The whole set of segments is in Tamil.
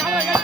ஆமாம்மா.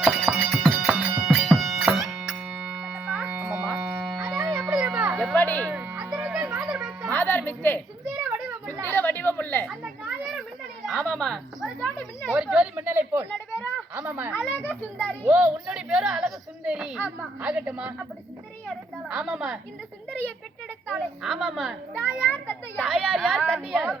ஆகட்டுமா அப்படி சுந்தரியா இருந்தாலும் ஆமாமா இந்த சுந்தரியை பெற்றெடுத்தாலே ஆமாமா தாயார் தந்தையார் தாயார் யார் தந்தையார்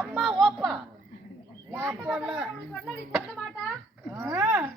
ஒம்மா ஓப்பா யார்கிட்ட பார்த்தா உனக்கு சொன்னா நீ சொல்ல மாட்டா?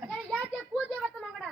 ஏன்னா யாத்திய கூத்திய வத்தமாங்கடா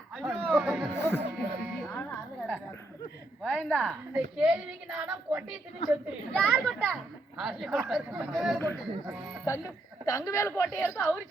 இந்த கேள்விக்கு நானா கொட்டி தின்னு யார் கொட்டா? தங்கு தங்குவேல் கோட்டையை எடுத்து அவரு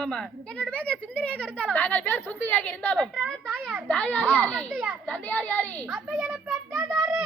ஆமாமா என்னோட பேர் சுந்தரியாக இருந்தாலும். நாங்கள் பேர் சுந்தரியாக இருந்தாலும். தாயார். தாயார் யாரி? தந்தையார். யாரி? அப்ப என பெற்றதாரு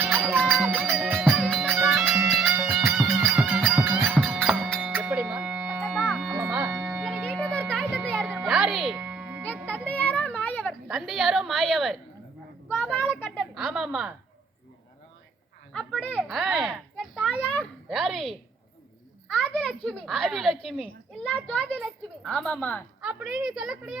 ஆதிலட்சுமி ஆதிலட்சுமி இல்ல ஜோதி லட்சுமி. ஆமாமா அப்படின்னு சொல்லக்கூடிய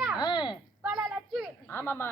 பல லட்சுமி. ஆமாமா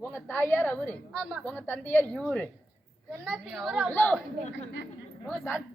உங்க தாயார் அவரு. ஆமா. உங்க தந்தையார் இவரு.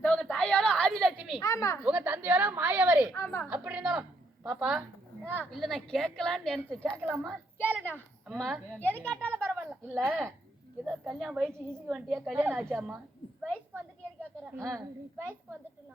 உங்க தாயாரும் ஆதிலட்சுமி ஆமா. உங்க தந்தையாரும் மாயவரி. அப்படி இருந்தாலும் பாப்பா இல்ல நான் கேட்கலான்னு நினைச்சேன் கேட்கலாமா? கேளுடா. அம்மா. எது கேட்டாலும் பரவாயில்ல. இல்ல ஏதோ கல்யாணம் வயசு ஈஸிக்கு வந்துட்டியா? கல்யாணம் ஆச்சாம்மா?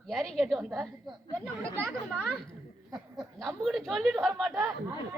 யாரி கேட்டு வந்தா? என்ன உனக்கு கேட்கணுமா? நம்ம கிட்ட சொல்லிட்டு வர மாட்டா.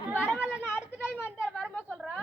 பரவாயில்ல நான் அடுத்த டைம் வந்தேன். வரும்போது சொல்றேன்.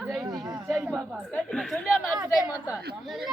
சரி அடுத்த டைம் வந்தா. இல்ல இல்ல?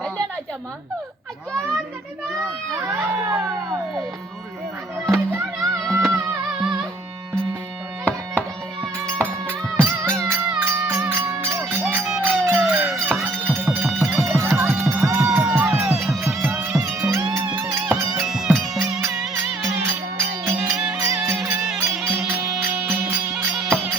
கல்யாணம் ஐயோ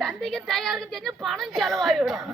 தந்தைக்கு தாயாருக்கு தெரிஞ்ச பணம் செலவாயிடும்.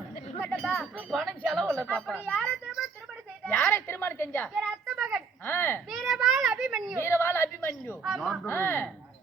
பணம் செலவு இல்ல பாப்பா யார திருமணம் திருமணம் செய்த? யாரை திருமணம் செஞ்சா? வீரபால் அபிமன்யு.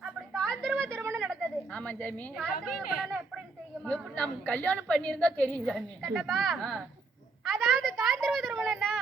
அப்படி காந்திருவ திருமணம் நடந்தது. ஆமா தெரியுமா? எப்படி நம்ம கல்யாணம் பண்ணியிருந்தா தெரியும் ஆ, அதாவது காந்திருவ திருமணம்னா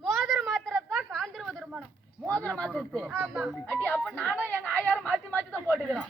மோதிரம் மாத்திரத்தான் காந்திருவ திருமணம். மோதிரம் மாத்திருக்கு ஆமா. அடி அப்ப நானும் எங்க ஆயாரம் மாத்தி மாத்தி தான் போட்டுக்கிறோம்.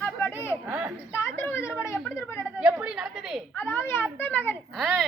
அப்படி திருமணம் எப்படி திருமணம் நடந்தது? எப்படி நடக்குது அதாவது அத்தை மகன்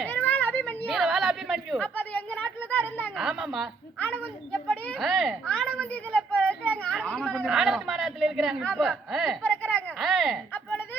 வீரபால் அபிமன்யு. வீரவாள் அபிமன்யு. அப்ப அது எங்க நாட்டுல தான் இருந்தாங்க. ஆமாமா ஆனகுந்தி எப்படி? ஆ, ஆனகுந்தி இதுல இப்ப மலை. ஆனந்த மாநகரத்துல இருக்கிறாங்க இப்ப. இப்ப இருக்கிறாங்க. ஆ, அப்பொழுது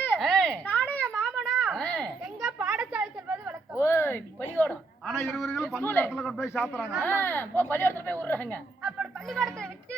மாமனும் ஆ. எங்க பாடசாலை செல்வது வழக்கம். ஓய் பள்ளிக்கூடம். ஆனா இருவர்களும் பள்ளிக்கூடத்துல கொண்டு போய் சாத்துறாங்க. ஆ, போ பள்ளிக்கூடத்துல போய் விடுறாங்க அப்படி பள்ளிக்கூடத்துல விட்டு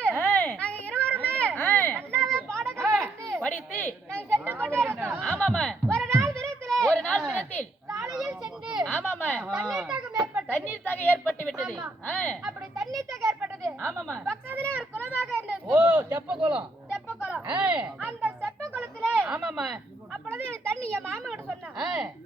ஆமாமா ஒரு நாள் தினத்திலே ஒரு நாள் தினத்தில் சாலையில் சென்று ஆமாமா தண்ணீர் தாகம் ஏற்பட்டது. தண்ணீர் தாக ஏற்பட்டு விட்டது. ஆ, அப்படி தண்ணீர் தாகம் ஏற்பட்டது. ஆமாமா பக்கத்திலே ஒரு குளமாக இருந்தது. ஓ தெப்ப குளம் செப்ப குளம் ஆ, அந்த செப்ப குளத்திலே ஆமாமா அப்பொழுது எனக்கு தண்ணி என் மாமா கிட்ட சொன்னா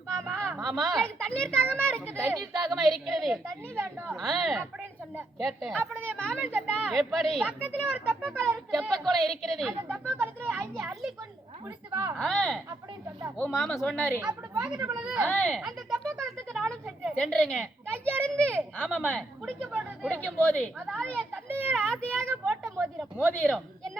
மாமா மாமா. எனக்கு தண்ணீர் தாகமா இருக்குது. தண்ணீர் தாகமா இருக்கிறது தண்ணி வேண்டும். அப்படின்னு சொன்னேன். கேட்டேன். அப்பொழுது என் மாமன் சொன்னா எப்படி? பக்கத்துல ஒரு தெப்ப குளம் இருக்கு தெப்ப குளம் இருக்கிறது. அந்த தெப்ப குளத்துல அள்ளி அள்ளி கொண்டு குளித்து வா ஆ, அப்படின்னு சொன்னார். ஓ மாமா சொன்னாரு. அப்படி போகிற பொழுது ஆ. அந்த தெப்ப குளத்துக்கு நானும் சென்றேன். சென்றீங்க. கையறிந்து ஆமாமா குடிக்கப்படுறது குடிக்கும் போது அதாவது என் தந்தையர் ஆசையாக போட்ட மோதிரம். மோதிரம். என்ன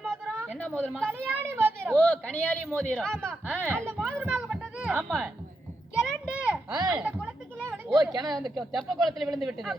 மோதிரம்? என்ன மோதிரமா கல்யாணி மோதிரம். ஓ கனியாளி மோதிரம். ஆமா. அந்த ஆமா கிரண்டு ஆ. அந்த குளத்துக்குள்ளே விழுந்து ஓ கிணறு அந்த தெப்ப குளத்துல விழுந்து விட்டது.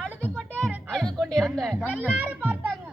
அழுது கொண்டே அழுது கொண்டிருந்த எல்லாரும் பார்த்தாங்க.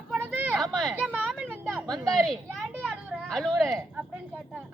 அப்பொழுது ஆமா. என் மாமன் வந்தார். வந்தாரி. ஏண்டி அழுகுற அழுவுற. அப்படின்னு கேட்டார்.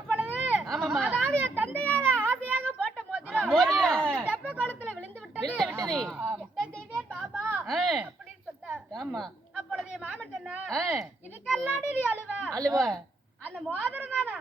அப்பொழுது ஆமாம்மா. அதாவது என் தந்தையால ஆசையாக போட்ட மோதிரம் மோதிரம். தெப்ப குளத்துல விழுந்து விட்டது. விழுந்து விட்டது. என்ன செய்வேன் பாபா அப்படின்னு சொன்னார். ஆமா. அப்பொழுது என் மாமன் சொன்னார் இதுக்கெல்லாம் நீ அழுவ? அழுவ. அந்த மோதிரம் தானே?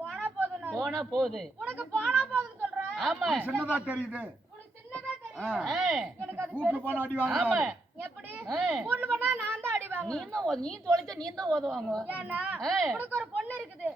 போனா போதும். போனா போகுது உனக்கு போனா சொல்றேன் ஆமா. சின்னதா தெரியுது. கூட்டு போன அடி ஆமா. வாங்க எப்படி கூட்டு போனா நான் தான் அடி நீ தான் ஓ- நீ தொலைச்சா நீ தான் உதவாங்க ஏன்னா. உனக்கு ஒரு பொண்ணு இருக்குது.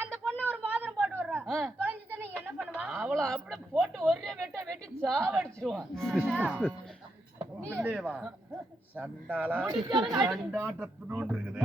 அந்த பொண்ணு ஒரு மோதிரம் போட்டு விடுறா. தொலைஞ்சிட்டா நீ என்ன பண்ணுவா? அவளை அப்படியே போட்டு ஒரே வெட்ட வெட்டி சாவடிச்சிருவான். அடி- சண்டாட்டத்தினோண்டு இருக்குது.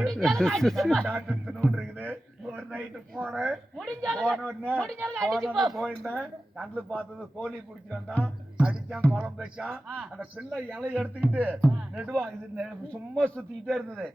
சண்டாட்டத்தினோண்டு இருக்குது. ஒரு நைட்டு போனேன் முடிஞ்சாலும் போன உடனே முடிஞ்சாலும் அடிச்சுப்பா போனது போயிருந்தேன். கண்ணுல பார்த்தது கோழி பிடிச்சிட்டு வந்தான் அடிச்சான் குழம்பு வச்சான். அந்த பிள்ளை இலை எடுத்துக்கிட்டு நெடுவா இது சும்மா சுத்திக்கிட்டே இருந்தது.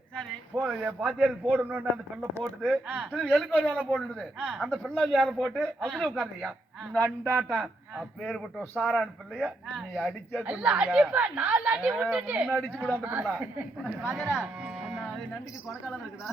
பாத்தியாரு போடணும்னு அந்த பிள்ளை போட்டுது திரும்பி எலுக்கு ஒரு இலை போட்டுடுது அந்த பிள்ளை இலை போட்டு அதுல உட்காருயா நண்டாட்டா அப்பேற்பட்ட உசாரான பிள்ளைய நீ அடிச்சே இல்ல கொல்லுவியா? அடிப்பா நாலு அடி விட்டுட்டு முன்ன அடிச்சு கூட அந்த பிள்ளை.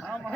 ஆமா.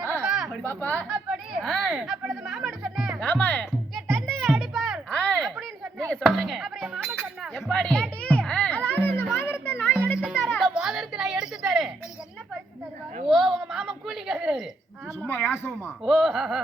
கண்டிப்பா. பாப்பா. அப்படி. ஆ, அப்பொழுது மாமன் சொன்னேன் ஆமா. என் தந்தையை அடிப்பார் ஆ, அப்படின்னு நீங்க சொன்னேன் சொல்லுங்க. அப்புறம் என் மாமன் சொன்னா எப்பாடி? ஏண்டி, ஆ, அதாவது இந்த மோதிரத்தை நான் எடுத்து தரேன். இந்த மோதிரத்தை நான் எடுத்து தரேன். எனக்கு என்ன பரிசு தருவார்? ஓ உங்க மாமன் கூலி கேக்குறாரு. சும்மா யாசவமா? ஓ ஆஹா.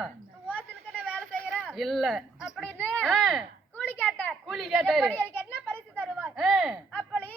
ஓசலுக்கு நான் வேலை செய்யறேன் இல்ல. அப்படின்னு கூலி கேட்டார். கூலி கேட்டாரு. எனக்கு என்ன பரிசு தருவார்? அப்படி.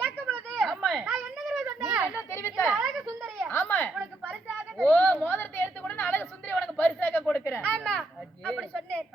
கேட்கும் பொழுது ஆமா. நான் என்ன தெரியுமா நீ சொன்னேன் என்ன தெரிவித்த இந்த அழகு சுந்தரிய ஆமா. உனக்கு பரிசாக ஓ. மோதிரத்தை எடுத்து கூட அழகு சுந்தரி உனக்கு பரிசாக கொடுக்கிறேன் ஆமா. அப்படி சொன்னேன்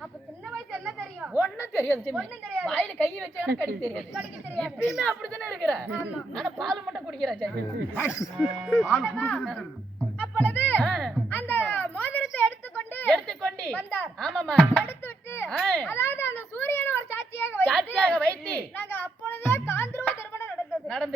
அப்ப சின்ன வயசு என்ன தெரியும் ஒண்ணும் தெரியாது. ஒண்ணும் தெரியாது. வாயில கை வச்சா கடிக்க தெரியாது கடிக்க தெரியாது எப்பயுமே அப்படித்தானே இருக்கிற ஆனா பால் மட்டும் குடிக்கிறேன் சாமி.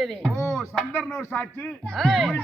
நடந்தது ஓ சந்திரன் ஒரு சாட்சி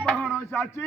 பகவான் ஒரு சாட்சி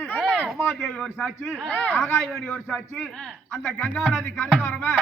உமாதேவி ஒரு சாட்சி ஆகாயவாணி ஒரு சாட்சி அந்த கங்கா நதி கரையோரமா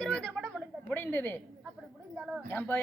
முடிந்தது முடிந்தது அப்படி முடிந்தாலும் ஏன்பா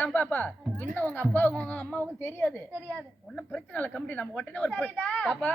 ஏன் பாப்பா? இன்னும் உங்க அப்பாவுக்கும் உங்க அம்மாவுக்கும் தெரியாது. தெரியாது. ஒன்னும் பிரச்சனை இல்லை கம்பெனி. நம்ம உடனே ஒரு. பாப்பா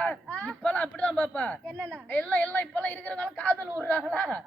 இப்பெல்லாம் அப்படிதான் பாப்பா. என்னன்னா எல்லாம் எல்லாம் இப்பெல்லாம் இருக்கிறவங்க காதல் விடுறாங்களா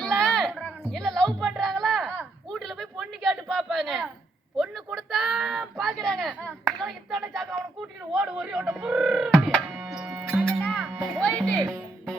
இல்ல இல்ல லவ் பண்றாங்களா? வீட்டுல போய் பொண்ணு கேட்டு பாப்பாங்க. பொண்ணு கொடுத்தா பாக்குறாங்க. இதெல்லாம் இத்தனை சாக்கு அவனை கூட்டிட்டு ஓடு ஒரு ஓட்ட. போயிட்டு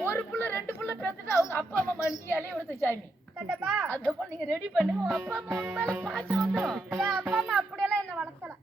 ஒரு புள்ள ரெண்டு புள்ள பெத்துட்டு அவங்க அப்பா அம்மா மண்டியாலே விடுத்து சாமி. கண்டப்பா? அது போல நீங்க ரெடி பண்ணுங்க. உங்க அப்பா அம்மா உங்க மேல பாசம் வந்துடும் என் அப்பா அம்மா அப்படியெல்லாம் என்ன வளர்த்தல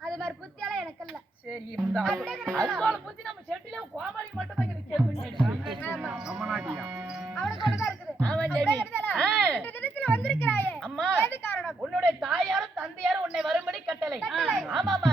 அது மாதிரி புத்தியெல்லாம் எனக்கு இல்ல. சரி இந்த புத்தி நம்ம செட்டில கோமாளி மட்டும் தான் இருக்கு ஆமா. இருக்குது. ஆமா ஜெமி இந்த தினத்துல வந்திருக்கிறாயே. அம்மா ஏது காரணம் உன்னுடைய தாயாரும் தந்தையாரும் உன்னை வரும்படி கட்டளை. கட்டளை. ஆமாமா